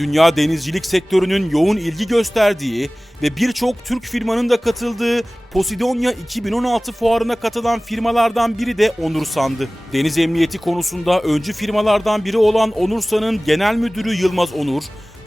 dünya denizcilik sektörünün yoğun ilgi gösterdiği ve birçok Türk firmanın da katıldığı Posidonia 2016 fuarına katılan firmalardan biri de Onursan'dı. Deniz emniyeti konusunda öncü firmalardan biri olan Onursan'ın genel müdürü Yılmaz Onur,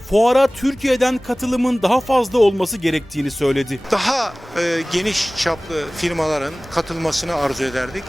fuara Türkiye'den katılımın daha fazla olması gerektiğini söyledi. daha e, geniş çaplı firmaların katılmasını arzu ederdik.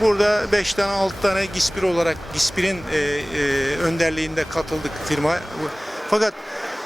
Burada 5 tane 6 tane GİSPİR olarak GİSPİR'in e, e, önderliğinde katıldık firma. Fakat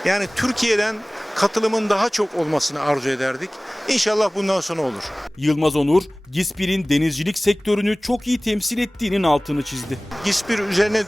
yani Türkiye'den katılımın daha çok olmasını arzu ederdik. İnşallah bundan sonra olur. Yılmaz Onur, GİSPİR'in denizcilik sektörünü çok iyi temsil ettiğinin altını çizdi. GİSPİR üzerine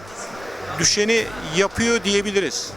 düşeni yapıyor diyebiliriz.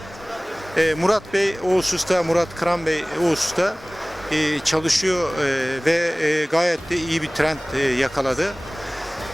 E, Murat Bey o hususta, Murat Kıran Bey o hususta e, çalışıyor e, ve e, gayet de iyi bir trend e, yakaladı.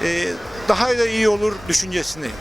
E, daha da iyi olur düşüncesindeyim.